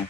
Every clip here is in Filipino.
Oh,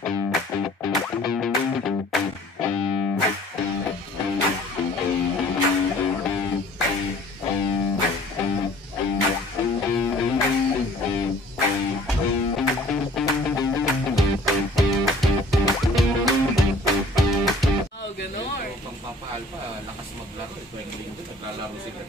ganon. Pang Papa Alpha, lakas maglaro. Tuwing linggo, naglalaro sila.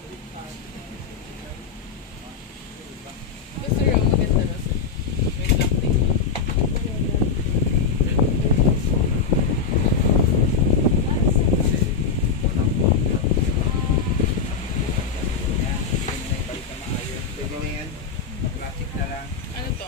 Plastic na lang. Ano to?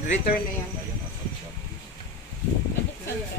Return na yan. Nabuksan to?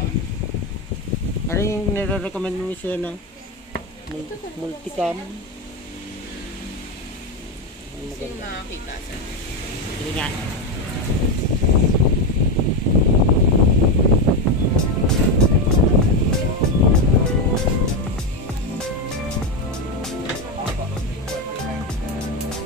Ano yung nire-recommend mo siya na mul- multicam? Sino makakita sir? Hindi nga.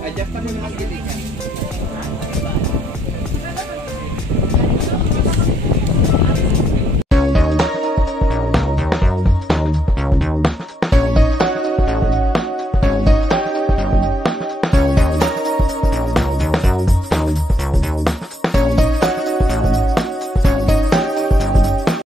Allá estamos en Angélica.